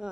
哎，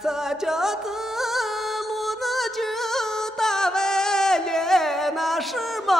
这叫子路那就大外脸，那什么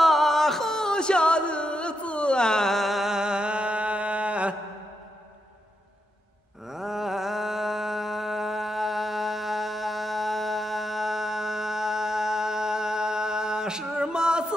好小日子啊！啊，什么是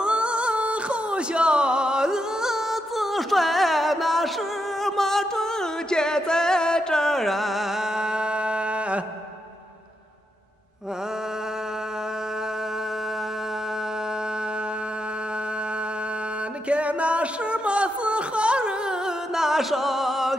好小日子帅？那什么中间在这儿啊？啊，你看那什么是好人？那少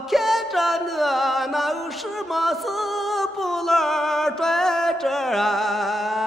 看着我，哪有什么是不乐转这儿啊？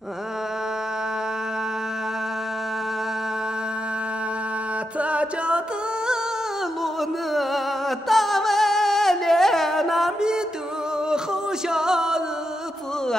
啊！咱家的路呢，大外脸那米都好小日子啊！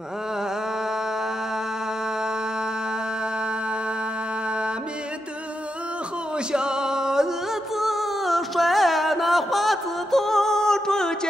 啊，米都好小日子帅，那花子头中间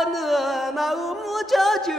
呢，那我木匠就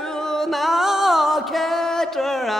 那看这儿啊。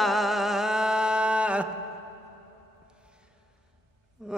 啊，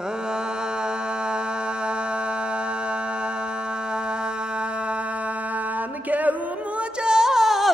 你看我木匠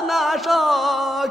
那上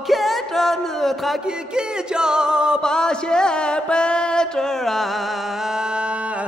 看着呢，他给给脚把鞋摆这儿啊。啊，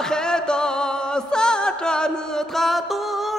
瓦哈瓦这！你把那什么海盗撒着呢？他都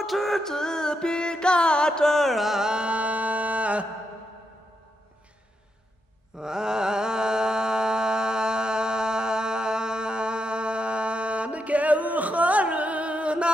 吃这边嘎这啊！啊，你看我好人那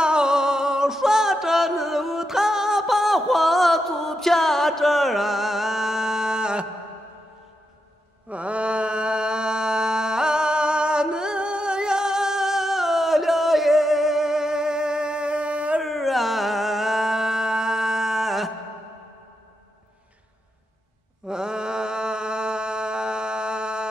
说，着呢，他把花祖撇这儿！啊，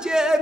见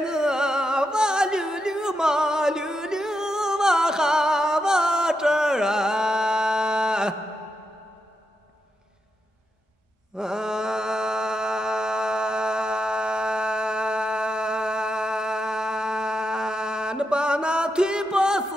啊，你把那腿把是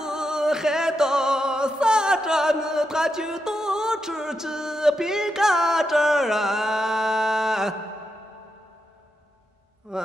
海盗撒着呢，他就都出去别嘎这儿啊！啊，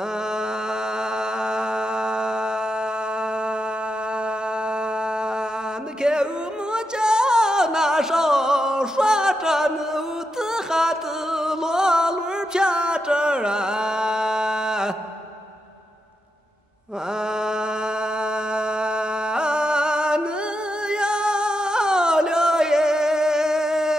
你看我木匠那上耍着呢，子哈子罗轮撇这儿啊！啊。